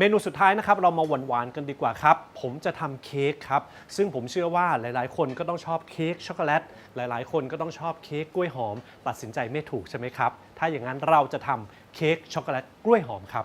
เมนูสุดท้ายนะครับเรามาหวานๆกันดีกว่าครับ ผมจะทำเค้กครับ ซึ่งผมเชื่อว่าหลายๆ คนก็ต้องชอบเค้กช็อกโกแลตหลายๆ คนก็ต้องชอบเค้กกล้วยหอม ตัดสินใจไม่ถูกใช่ไหมครับ ถ้าอย่างนั้นเราจะทำเค้กช็อกโกแลตกล้วยหอมครับ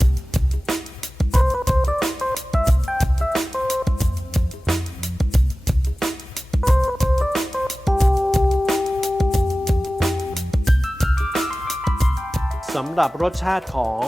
สำหรับรสชาติของ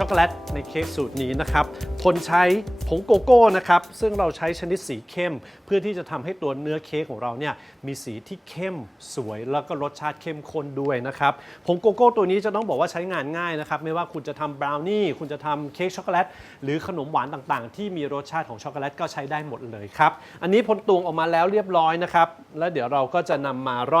ช็อกโกแลตในเค้กสูตรนี้นะครับคนใช้ผงโกโก้นะครับซึ่งเราใช้ชนิดสีเข้ม เพื่อที่จะทำให้ตัวเนื้อเค้กของเราเนี่ยมีสีที่เข้มสวยแล้วก็รสชาติเข้มข้นด้วยนะครับผงโกโก้ตัวนี้จะต้องบอกว่าใช้งานง่ายนะครับไม่ว่าคุณจะทำบราวนี่คุณจะทำเค้กช็อกโกแลตหรือขนมหวานต่างๆ ที่มีรสชาติของช็อกโกแลตก็ใช้ได้หมดเลยครับอันนี้พลตวงออกมาแล้วเรียบร้อยนะครับแล้วเดี๋ยวเราก็จะนำมาร่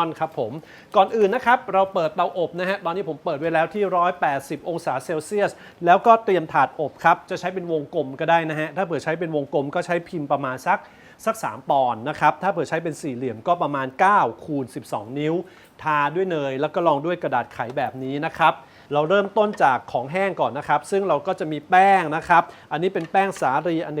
อนครับผมก่อนอื่นนะครับเราเปิดเตาอบนะฮะตอนนี้ผมเปิดไว้แล้วที่ 180 องศาเซลเซียสแล้วก็เตรียมถาดอบครับ จะใช้เป็นวงกลมก็ได้นะฮะ ถ้าเผื่อใช้เป็นวงกลมก็ใช้พิมพ์ประมาณสักสัก 3 ปอนด์นะครับ ถ้าเผื่อใช้เป็นสี่เหลี่ยมก็ประมาณ 9 คูณ 12 นิ้ว ทาด้วยเนย แล้วก็รองด้วยกระดาษไขแบบนี้นะครับ เราเริ่มต้นจากของแห้งก่อนนะครับ ซึ่งเราก็จะมีแป้งนะครับ อันนี้เป็นแป้งสาลีอเน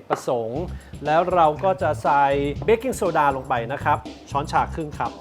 กประสงค์ แล้วเราก็จะใส่เบกกิ้งโซดาลงไปนะครับ ช้อนชาครึ่งครับ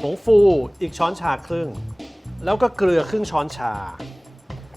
ผงฟูอีกช้อนชาครึ่ง แล้วก็เกลือครึ่งช้อนชา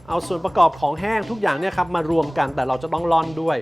เอาส่วนประกอบของแห้งทุกอย่างเนี่ยครับมารวมกันแต่เราจะต้องร่อนด้วย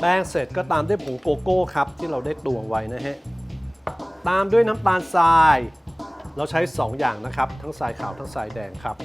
แป้งเสร็จก็ตามด้วยผงโกโก้ครับที่เราได้ตวงไว้นะฮะตามด้วยน้ำตาลทราย เราใช้ 2 อย่างนะครับ ทั้งทรายขาวทั้งทรายแดงครับ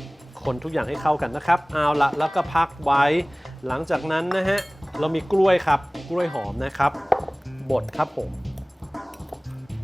คนทุกอย่างให้เข้ากันนะครับเอาละแล้วก็พักไว้ หลังจากนั้นนะฮะเรามีกล้วยครับกล้วยหอมนะครับบดครับผม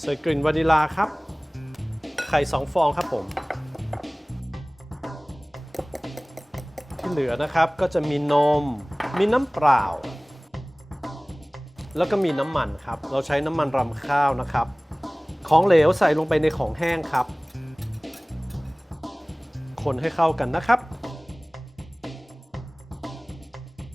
ใส่กลิ่นวานิลาครับ ไข่ 2 ฟองครับผม ที่เหลือนะครับ ก็จะมีนม มีน้ำเปล่า แล้วก็มีน้ำมันครับ เราใช้น้ำมันรำข้าวนะครับ ของเหลวใส่ลงไปในของแห้งครับ คนให้เข้ากันนะครับ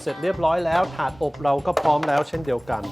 เสร็จเรียบร้อยแล้วถาดอบเราก็พร้อมแล้วเช่นเดียวกัน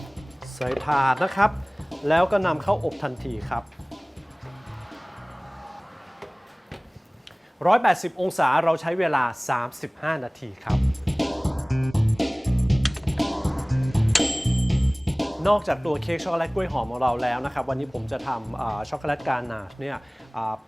ใส่ถาดนะครับ แล้วก็นำเข้าอบทันทีครับ 180 องศาเราใช้เวลา 35 นาทีครับ นอกจากตัวเค้กช็อกโกแลตกล้วยหอมของเราแล้วนะครับ วันนี้ผมจะทำช็อกโกแลตกานาชเนี่ย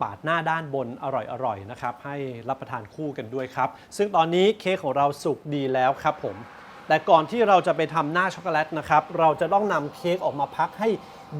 ปาดหน้าด้านบนอร่อยๆนะครับ ให้รับประทานคู่กันด้วยครับ ซึ่งตอนนี้เค้กของเราสุกดีแล้วครับผมแต่ก่อนที่เราจะไปทำหน้าช็อกโกแลตนะครับ เราจะต้องนำเค้กออกมาพักให้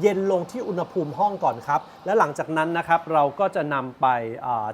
เย็นลงที่อุณหภูมิห้องก่อนครับ และหลังจากนั้นนะครับเราก็จะนำไป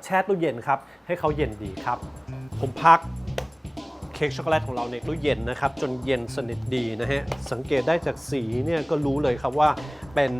แช่ตู้เย็นครับ ให้เขาเย็นดีครับ ผมพักเค้กช็อกโกแลตของเราในตู้เย็นนะครับ จนเย็นสนิทดีนะฮะ สังเกตได้จากสีเนี่ยก็รู้เลยครับว่าเป็น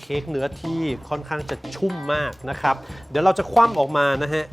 เค้กเนื้อที่ค่อนข้างจะชุ่มมากนะครับ เดี๋ยวเราจะคว่ำออกมานะฮะ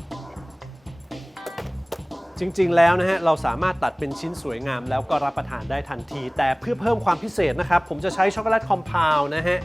จริง ๆ แล้วนะฮะเราสามารถตัดเป็นชิ้นสวยงาม แล้วก็รับประทานได้ทันที แต่เพื่อเพิ่มความพิเศษนะครับ ผมจะใช้ช็อกโกแลตคอมเพลนะฮะ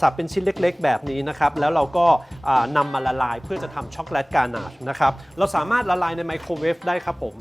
สับเป็นชิ้นเล็ก ๆ แบบนี้นะครับ แล้วเราก็อ่านำมาละลายเพื่อจะทำช็อกโกแลตกานาชนะครับ เราสามารถละลายในไมโครเวฟได้ครับผม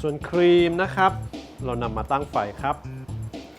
ส่วนครีมนะครับ เรานำมาตั้งไฟครับ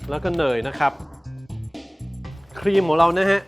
แล้วก็เนยนะครับ ครีมของเรานะฮะ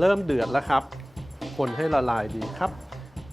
เริ่มเดือดแล้วครับ คนให้ละลายดีครับ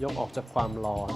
ยกออกจากความร้อน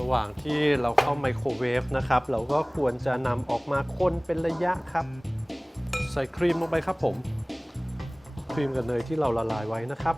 ระหว่างที่เราเข้าไมโครเวฟนะครับ เราก็ควรจะนำออกมาคนเป็นระยะครับ ใส่ครีมลงไปครับผม ครีมกับเนยที่เราละลายไว้นะครับ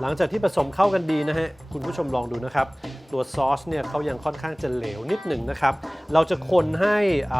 หลังจากที่ผสมเข้ากันดีนะฮะ คุณผู้ชมลองดูนะครับ ตัวซอสเนี่ยเขายังค่อนข้างจะเหลวนิดหนึ่งนะครับ เราจะคนให้อ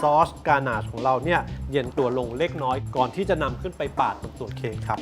ซอสกานาชของเราเนี่ยเย็นตัวลงเล็กน้อยก่อนที่จะนำขึ้นไปปาดบนตัวเค้กครับ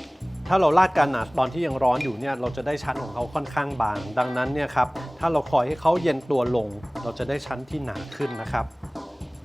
ถ้าเราลาดการนาตอนที่ยังร้อนอยู่เนี่ยเราจะได้ชั้นของเขาค่อนข้างบาง ดังนั้นเนี่ยครับถ้าเราคอยให้เขาเย็นตัวลง เราจะได้ชั้นที่หนาขึ้นนะครับ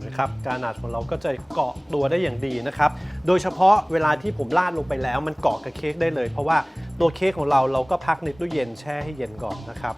นะครับการนาดของเราก็จะเกาะตัวได้อย่างดีนะครับ โดยเฉพาะเวลาที่ผมราดลงไปแล้วมันเกาะกับเค้กได้เลย เพราะว่าตัวเค้กของเราเราก็พักในตู้เย็นแช่ให้เย็นก่อนนะครับ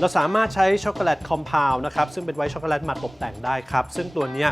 เราสามารถใช้ช็อกโกแลตคอมเพลนะครับซึ่งเป็นไวท์ช็อกโกแลตมาตกแต่งได้ครับ ซึ่งตัวนี้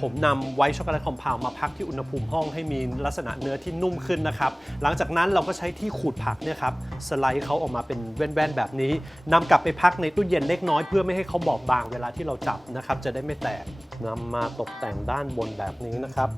ผมนำไวท์ช็อกโกแลตคอมเพลมาพักที่อุณหภูมิห้องให้มีลักษณะเนื้อที่นุ่มขึ้นนะครับ หลังจากนั้นเราก็ใช้ที่ขูดผักเนี่ยครับสไลด์เขาออกมาเป็นแว่นๆแบบนี้นำกลับไปพักในตู้เย็นเล็กน้อยเพื่อไม่ให้เขาบอบบางเวลาที่เราจับนะครับจะได้ไม่แตกนำมาตกแต่งด้านบนแบบนี้นะครับ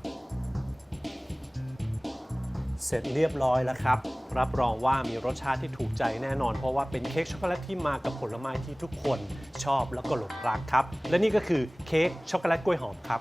เสร็จเรียบร้อยแล้วครับ รับรองว่ามีรสชาติที่ถูกใจแน่นอน เพราะว่าเป็นเค้กช็อกโกแลตที่มากับผลไม้ที่ทุกคนชอบแล้วก็หลงรักครับ และนี่ก็คือเค้กช็อกโกแลตกล้วยหอมครับ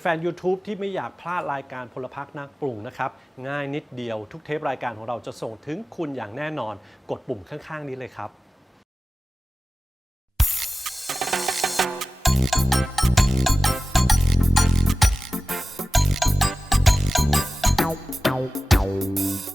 แฟนๆ YouTube ที่ไม่อยากพลาดรายการพลพักนักปรุงนะครับ ง่ายนิดเดียวทุกเทปรายการของเราจะส่งถึงคุณอย่างแน่นอน กดปุ่มข้างๆ นี้เลยครับ Ow, ow, ow.